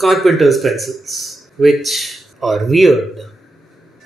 carpenter's pencils, which are weird.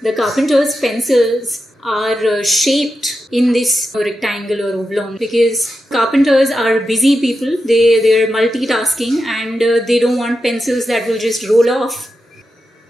The carpenter's pencils are uh, shaped in this rectangle or oblong because carpenters are busy people. They they're multitasking and uh, they don't want pencils that will just roll off.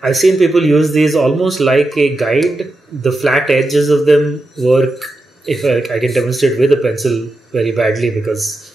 I've seen people use these almost like a guide. The flat edges of them work if I, I can demonstrate with a pencil very badly because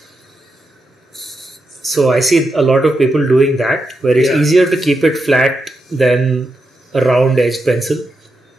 so I see a lot of people doing that where it's Yeah. easier to keep it flat than a round edge pencil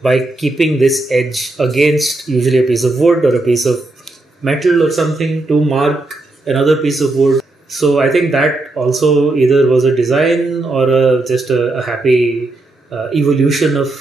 by keeping this edge against usually a piece of wood or a piece of metal or something to mark another piece of wood. So I think that also either was a design or a, just a, a happy uh, evolution of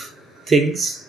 things.